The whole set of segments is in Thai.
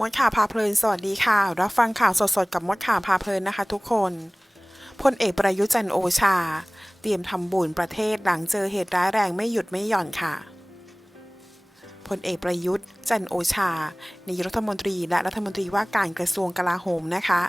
มดข่าวพาเพลิน สวัสดีค่ะ รับฟังข่าวสดๆ กับมดข่าวพาเพลินนะคะ ทุกคนพลเอกประยุจันโอชา เตรียมทำบุญประเทศหลังเจอเหตุร้ายแรงไม่หยุดไม่หย่อนค่ะพลเอกประยุทธ์ จันโอชานายรัฐมนตรีและรัฐมนตรีว่าการกระทรวงกลาโหมนะคะ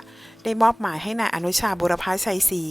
ได้มอบหมายให้นายอนุชาบุรพชัยศรี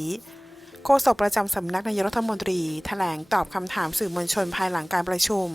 โฆษกประจำสำนักนายรัฐมนตรีแถลงตอบคำถามสื่อมวลชนภายหลังการประชุม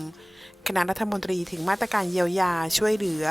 คณะรัฐมนตรีถึงมาตรการเยียวยาช่วยเหลือ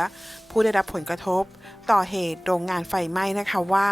ผู้ได้รับผลกระทบ ต่อเหตุโรงงานไฟไหม้นะคะว่า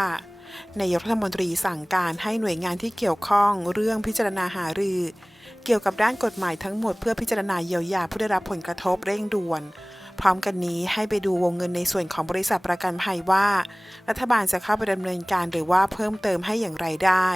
นายกรัฐมนตรีสั่งการให้หน่วยงานที่เกี่ยวข้องเรื่องพิจารณาหารือ เกี่ยวกับด้านกฎหมายทั้งหมดเพื่อพิจารณาเยียวยาผู้ได้รับผลกระทบเร่งด่วน พร้อมกันนี้ให้ไปดูวงเงินในส่วนของบริษัทประกันภัยว่า รัฐบาลจะเข้าไปดำเนินการหรือว่าเพิ่มเติมให้อย่างไรได้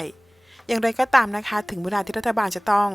อย่างไรก็ตามนะคะ ถึงเวลาที่รัฐบาลจะต้อง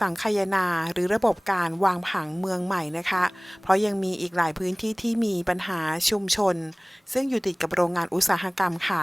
สังคายนาหรือระบบการวางผังเมืองใหม่นะคะ เพราะยังมีอีกหลายพื้นที่ที่มีปัญหาชุมชน ซึ่งอยู่ติดกับโรงงานอุตสาหกรรมค่ะ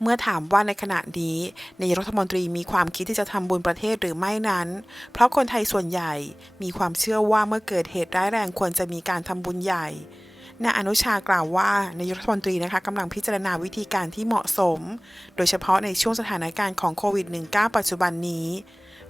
เมื่อถามว่าในขณะนี้นายรัฐมนตรีมีความคิดที่จะทำบุญประเทศหรือไม่นั้น เพราะคนไทยส่วนใหญ่มีความเชื่อว่าเมื่อเกิดเหตุร้ายแรงควรจะมีการทำบุญใหญ่ นายอนุชากล่าวว่านายกรัฐมนตรีนะคะกำลังพิจารณาวิธีการที่เหมาะสม โดยเฉพาะในช่วงสถานการณ์ของโควิด -19 ปัจจุบันนี้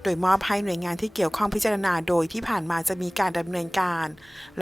โดยมอบให้หน่วยงานที่เกี่ยวข้องพิจารณาโดยที่ผ่านมาจะมีการดำเนินการ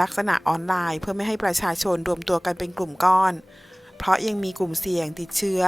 ลักษณะออนไลน์ เพื่อไม่ให้ประชาชนรวมตัวกันเป็นกลุ่มก้อน เพราะยังมีกลุ่มเสี่ยงติดเชื้อ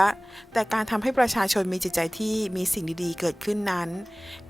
แต่การทำให้ประชาชนมีจิตใจที่มีสิ่งดีๆ เกิดขึ้นนั้น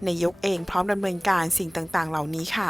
นายกเองพร้อมดำเนินการสิ่งต่างๆ เหล่านี้ค่ะ